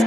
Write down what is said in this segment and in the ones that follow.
We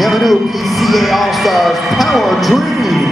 have a new PCA All-Stars Power Dream.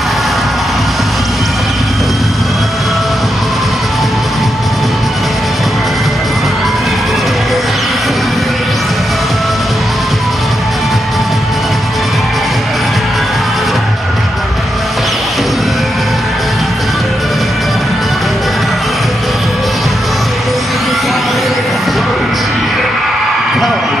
Count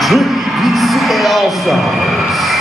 BCA All Stars.